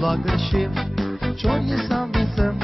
lua greșit. Ciorie să visăm,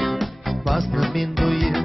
vas năminduit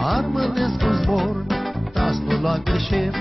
Armănesc cu zbor, dar nu lua greșit.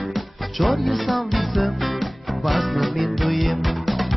Ciorie să visăm, vas năminduit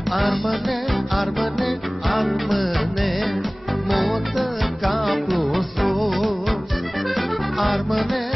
Armăne, armăne, armăne Mută capul sus. Armăne, armăne,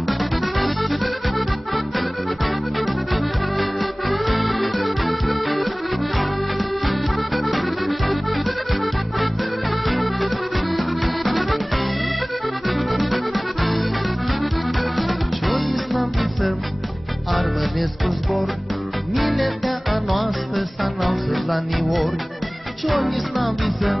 armănesc cu zbor Miletea a noastră s-a înalțat la niori Ce-o n-am visăm,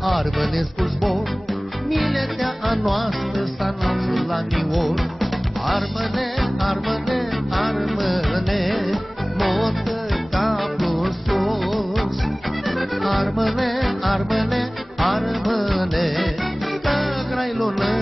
armănesc cu zbor Miletea a noastră s-a înalțat la niori Armăne, armăne, armăne Motă capul sus. Armăne, armăne, armăne Că grailul e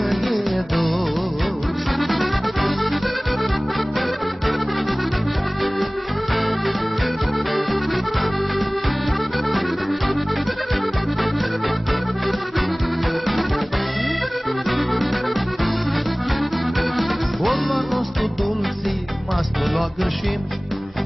dulci, mastul lua gârșim,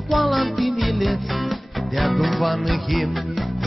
Coala în timileț, de-a dumva him.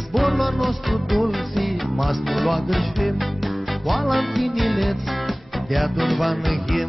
Zborul nostru dulci, mastul lua gârșim, Coala în timileț, de-a dumva him.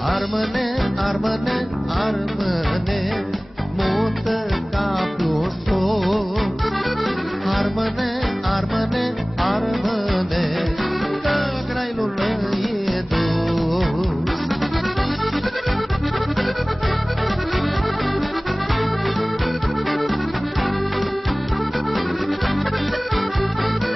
Armăne, armăne, armăne,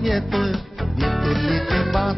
piunăietă, vinturile te bat,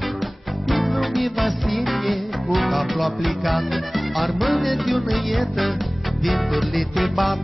Pinul mi Vasilie, cu capul aplicat. Armăne piunăietă, vinturile te bat,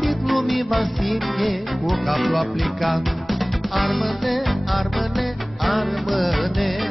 Pinul mi Vasilie, cu capul aplicat. Armăne, armăne, armăne,